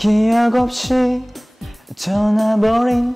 기억 없이 떠나버린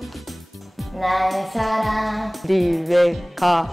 나의 사랑. 리베카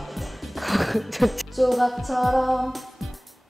조각처럼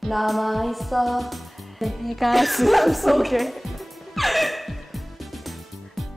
남아있어. 내 가슴 속에.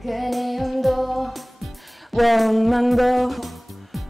그리움도 원망도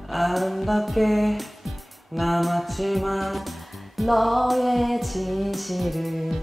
아름답게 남았지만 너의 진실을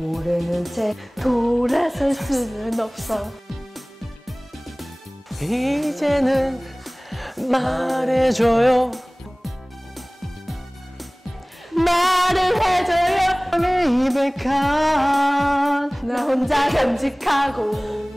모르는 채 돌아설 수는 없어. 이제는 말해줘요. 말을 해줘요. 리베카 나 혼자 간직하고.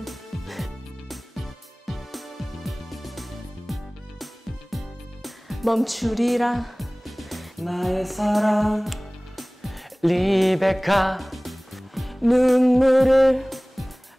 멈추리라. 나의 사랑 리베카 눈물을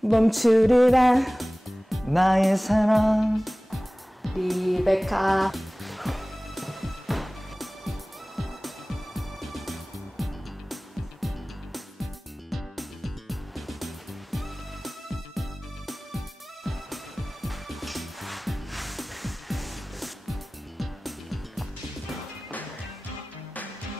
멈추리라. 나의 사랑. 리베카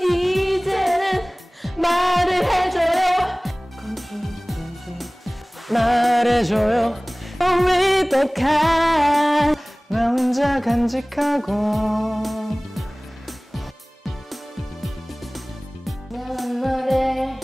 이제는 말을 해줘요. 말해줘요. 리베카 나 혼자 간직하고 눈물을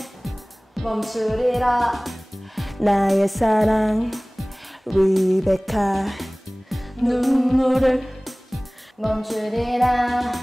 멈추리라. 나의 사랑 리베카. 눈물을 멈추리라.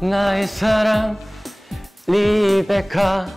나의 사랑 리베카